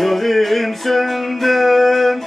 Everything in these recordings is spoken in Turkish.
Yarim senden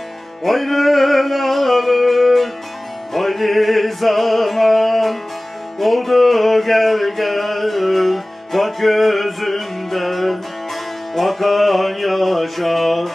ayrılalı Haydi zaman oldu gel gel. Bak gözünden akan yaşa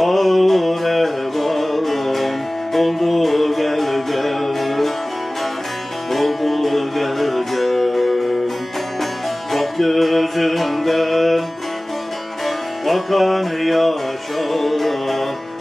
Ağır evan oldu gel gel. Oldu gel gel. Bak gözünden akan yaşa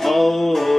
Ağır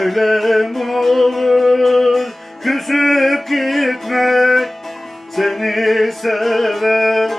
Öyle mi olur küsüp gitmek? Seni sever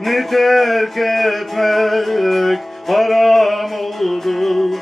mi terk etmek? Haram oldu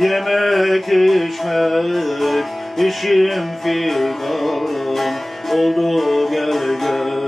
yemek içmek. İşim figan oldu gel gel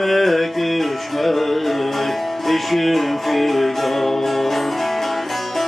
Yemek içmek işim figan.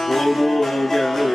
Gel gel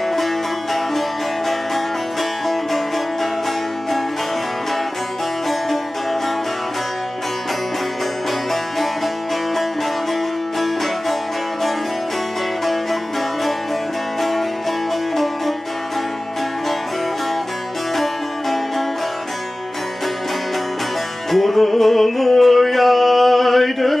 Kurulu yaydır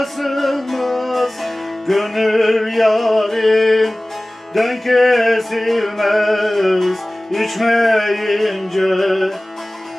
asılmaz Gönül yarimden kesilmez. İçmeyince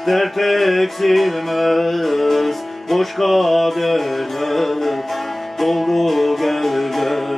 dert eksilmez. Boş kaderler doldu gel gel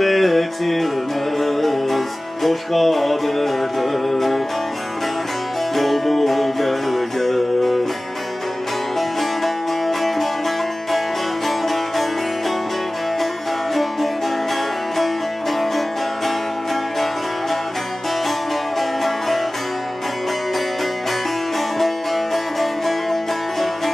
eksilmez boş kaderler Doldu gel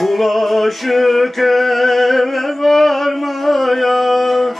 Bulaşık eve varmaya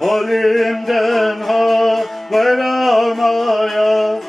Halimden haber almaya.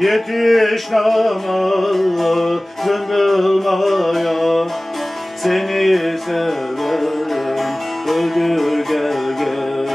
Yetiş namazı kılmaya Seni severim öldür gel gel.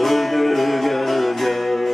Öldür gel gel.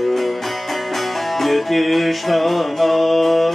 Yetiş namaz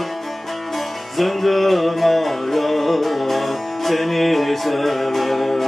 zıngılmaya seni sever